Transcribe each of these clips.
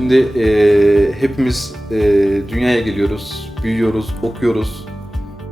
Şimdi e, hepimiz e, dünyaya geliyoruz, büyüyoruz, okuyoruz,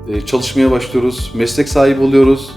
e, çalışmaya başlıyoruz, meslek sahibi oluyoruz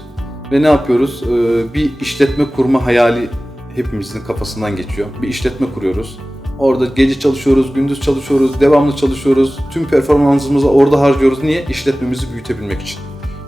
ve ne yapıyoruz? E, bir işletme kurma hayali hepimizin kafasından geçiyor. Bir işletme kuruyoruz. Orada gece çalışıyoruz, gündüz çalışıyoruz, devamlı çalışıyoruz. Tüm performansımızı orada harcıyoruz. Niye? İşletmemizi büyütebilmek için.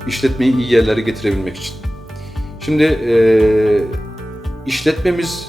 İşletmeyi iyi yerlere getirebilmek için. Şimdi e, işletmemiz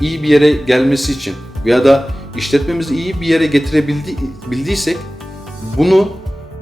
iyi bir yere gelmesi için ya da işletmemizi iyi bir yere getirebildiysek bunu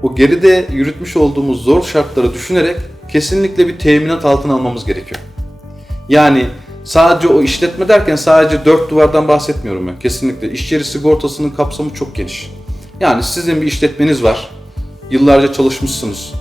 o geride yürütmüş olduğumuz zor şartları düşünerek kesinlikle bir teminat altına almamız gerekiyor. Yani sadece o işletme derken sadece dört duvardan bahsetmiyorum ben. Kesinlikle iş yeri sigortasının kapsamı çok geniş. Yani sizin bir işletmeniz var. Yıllarca çalışmışsınız,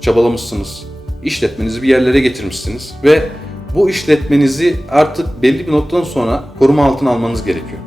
çabalamışsınız. İşletmenizi bir yerlere getirmişsiniz ve bu işletmenizi artık belli bir noktadan sonra koruma altına almanız gerekiyor.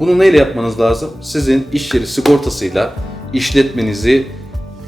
Bunu neyle yapmanız lazım? Sizin iş yeri sigortasıyla işletmenizi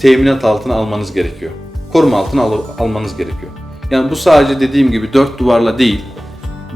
teminat altına almanız gerekiyor. Koruma altına al- almanız gerekiyor. Yani bu sadece dediğim gibi dört duvarla değil,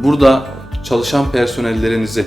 burada çalışan personellerinizi,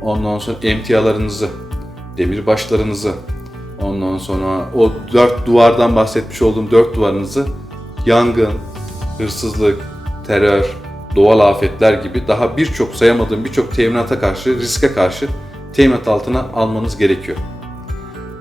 ondan sonra emtialarınızı, demirbaşlarınızı, ondan sonra o dört duvardan bahsetmiş olduğum dört duvarınızı yangın, hırsızlık, terör, doğal afetler gibi daha birçok sayamadığım birçok teminata karşı, riske karşı teminat altına almanız gerekiyor.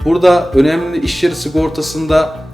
Burada önemli iş yeri sigortasında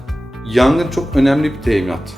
yangın çok önemli bir teminat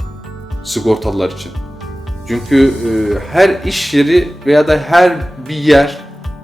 sigortalılar için. Çünkü e, her iş yeri veya da her bir yer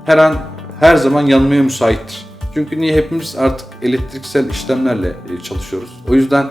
her an her zaman yanmaya müsaittir. Çünkü niye hepimiz artık elektriksel işlemlerle e, çalışıyoruz. O yüzden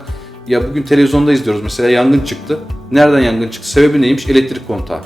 ya bugün televizyonda izliyoruz mesela yangın çıktı. Nereden yangın çıktı? Sebebi neymiş? Elektrik kontağı.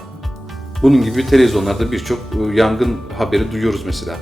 Bunun gibi televizyonlarda birçok e, yangın haberi duyuyoruz mesela.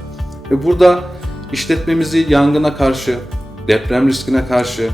Ve burada işletmemizi yangına karşı, deprem riskine karşı,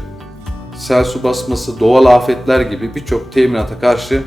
sel su basması, doğal afetler gibi birçok teminata karşı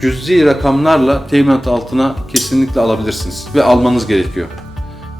cüzi rakamlarla teminat altına kesinlikle alabilirsiniz ve almanız gerekiyor.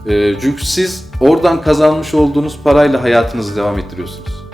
E, çünkü siz oradan kazanmış olduğunuz parayla hayatınızı devam ettiriyorsunuz.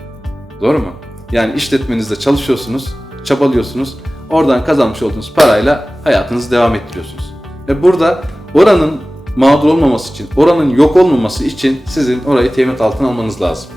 Doğru mu? Yani işletmenizde çalışıyorsunuz, çabalıyorsunuz. Oradan kazanmış olduğunuz parayla hayatınızı devam ettiriyorsunuz. Ve burada oranın mağdur olmaması için, oranın yok olmaması için sizin orayı teminat altına almanız lazım.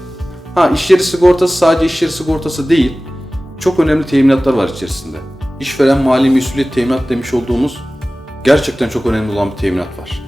Ha iş yeri sigortası sadece iş yeri sigortası değil. Çok önemli teminatlar var içerisinde. İşveren mali mesuliyet teminat demiş olduğumuz gerçekten çok önemli olan bir teminat var.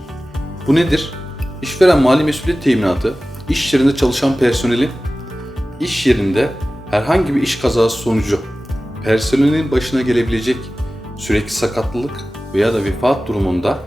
Bu nedir? İşveren mali mesuliyet teminatı iş yerinde çalışan personelin iş yerinde herhangi bir iş kazası sonucu personelin başına gelebilecek sürekli sakatlık veya da vefat durumunda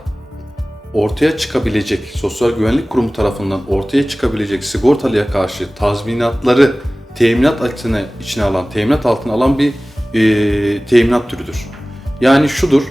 ortaya çıkabilecek, Sosyal Güvenlik Kurumu tarafından ortaya çıkabilecek sigortalıya karşı tazminatları teminat altına içine alan, teminat altına alan bir e, teminat türüdür. Yani şudur,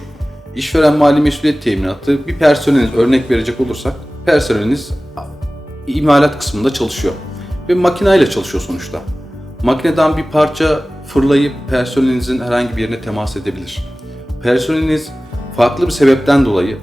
işveren mali mesuliyet teminatı bir personeliniz örnek verecek olursak personeliniz imalat kısmında çalışıyor ve makineyle çalışıyor sonuçta. Makineden bir parça fırlayıp personelinizin herhangi bir yerine temas edebilir. Personeliniz farklı bir sebepten dolayı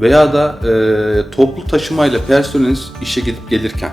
veya da e, toplu taşımayla personeliniz işe gidip gelirken,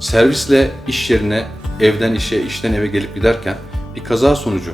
servisle iş yerine, evden işe, işten eve gelip giderken bir kaza sonucu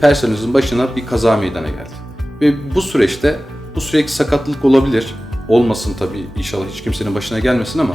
personelinizin başına bir kaza meydana geldi. Ve bu süreçte bu sürekli sakatlık olabilir. Olmasın tabii inşallah hiç kimsenin başına gelmesin ama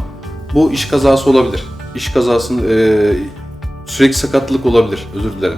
bu iş kazası olabilir. İş kazasının e, sürekli sakatlık olabilir. Özür dilerim.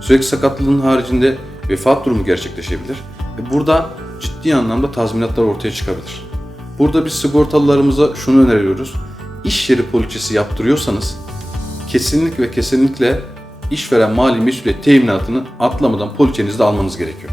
Sürekli sakatlığın haricinde vefat durumu gerçekleşebilir. E, burada ciddi anlamda tazminatlar ortaya çıkabilir. Burada biz sigortalılarımıza şunu öneriyoruz. İş yeri poliçesi yaptırıyorsanız kesinlikle ve kesinlikle işveren mali mesuliyet teminatını atlamadan poliçenizi de almanız gerekiyor.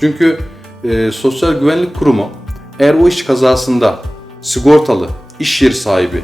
Çünkü e, Sosyal Güvenlik Kurumu eğer o iş kazasında sigortalı, iş yeri sahibi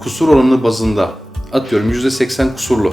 kusur oranı bazında atıyorum %80 kusurlu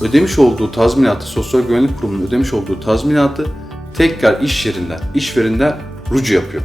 ödemiş olduğu tazminatı Sosyal Güvenlik Kurumu'nun ödemiş olduğu tazminatı tekrar iş yerinden, işverinden rucu yapıyor.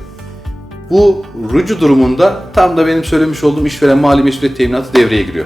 Bu rucu durumunda tam da benim söylemiş olduğum işveren mali mesuliyet teminatı devreye giriyor.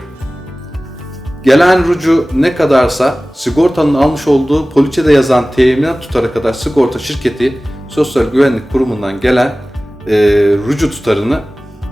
Gelen rucu ne kadarsa sigortanın almış olduğu poliçede yazan teminat tutara kadar sigorta şirketi Sosyal Güvenlik Kurumu'ndan gelen e, rucu tutarını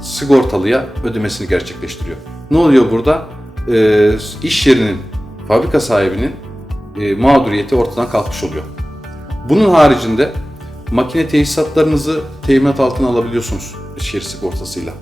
sigortalıya ödemesini gerçekleştiriyor. Ne oluyor burada? E, iş yerinin, fabrika sahibinin e, mağduriyeti ortadan kalkmış oluyor. Bunun haricinde makine tesisatlarınızı teminat altına alabiliyorsunuz iş yeri sigortasıyla.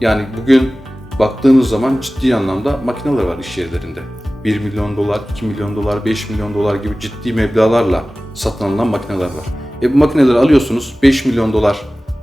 Yani bugün baktığınız zaman ciddi anlamda makineler var iş yerlerinde. 1 milyon dolar, 2 milyon dolar, 5 milyon dolar gibi ciddi meblağlarla satın alınan makineler var. E bu makineleri alıyorsunuz, 5 milyon dolar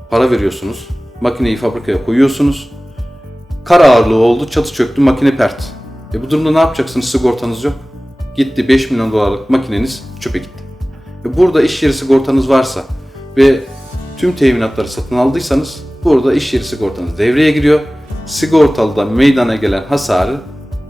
para veriyorsunuz, makineyi fabrikaya koyuyorsunuz, kar ağırlığı oldu, çatı çöktü, makine pert. E bu durumda ne yapacaksınız? Sigortanız yok. Gitti 5 milyon dolarlık makineniz çöpe gitti. E burada iş yeri sigortanız varsa ve tüm teminatları satın aldıysanız burada iş yeri sigortanız devreye giriyor. Sigortalıda meydana gelen hasarı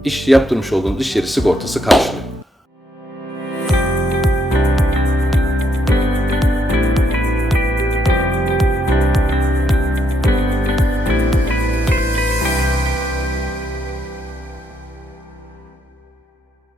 iş yaptırmış olduğunuz iş yeri sigortası karşılıyor.